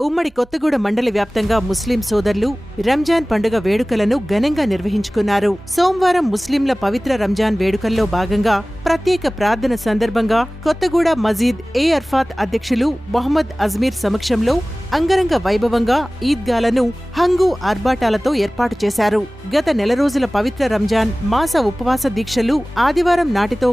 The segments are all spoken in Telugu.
ఉమ్మడి కొత్తగూడ మండల వ్యాప్తంగా ముస్లిం సోదరులు రంజాన్ పండుగ వేడుకలను ఘనంగా నిర్వహించుకున్నారు. సోమవారం ముస్లింల పవిత్ర రంజాన్ వేడుకల్లో భాగంగా ప్రత్యేక ప్రార్థన సందర్భంగా కొత్తగూడ మజీద్ ఏ అర్ఫాత్ అధ్యక్షులు మొహమ్మద్ అజ్మీర్ సమక్షంలో అంగరంగ వైభవంగా ఈద్గాలను హంగు ఆర్భాటాలతో ఏర్పాటు చేశారు. గత నెల రోజుల పవిత్ర రంజాన్ మాస ఉపవాస దీక్షలు ఆదివారం నాటితో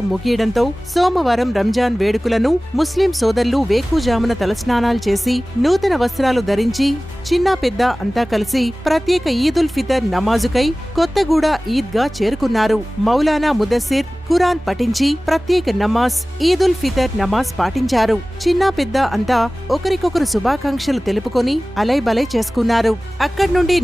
ముగియడంతో సోమవారం రంజాన్ వేడుకలను ముస్లిం సోదరులు వేకుజామున తలస్నానాలు చేసి నూతన వస్త్రాలు ధరించి చిన్న పెద్ద అంతా కలిసి ప్రత్యేక ఈదుల్ ఫితర్ నమాజుకై కొత్తగూడ ఈద్గా చేరుకున్నారు. మౌలానా ముదస్సిర్ ఖురాన్ పఠించి ప్రత్యేక నమాజ్ ఈదుల్ ఫితర్ నమాజ్ పాటించారు. చిన్న పెద్ద అంతా ఒకరికొకరు శుభాకాంక్షలు తెలుపుకొని అలైబలై చేసుకున్నారు. అక్కడి నుండి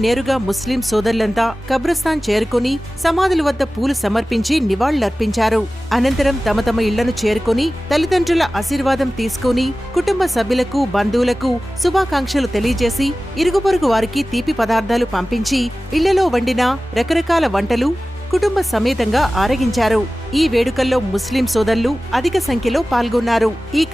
నేరుగా ముస్లిం సోదరులంతా కబ్రస్థాన్ చేరుకుని సమాధుల వద్ద పూలు సమర్పించి నివాళులర్పించారు. అనంతరం తమ తమ ఇళ్ళను చేరుకుని తల్లిదండ్రుల ఆశీర్వాదం తీసుకుని కుటుంబ సభ్యులకు బంధువులకు శుభాకాంక్షలు తెలియజేసి ఇరుగుపొరుగు వారికి తీపి పదార్థాలు పంపించి ఇళ్ళలో వండిన రకరకాల వంటలు కుటుంబ సమేతంగా ఆరగించారు. ఈ వేడుకల్లో ముస్లిం సోదరులు అధిక సంఖ్యలో పాల్గొన్నారు. ఈ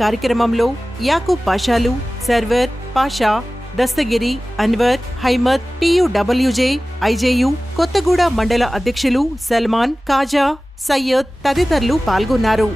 కార్యక్రమంలో యాకూబ్ పాషాలు సర్వర్ పాషా దస్తగిరి అన్వర్ హైమద్ టీయుడబ్ల్యూజే ఐజేయు కొత్తగూడ మండల అధ్యక్షులు సల్మాన్ కాజా సయ్యద్ తదితరులు పాల్గొన్నారు.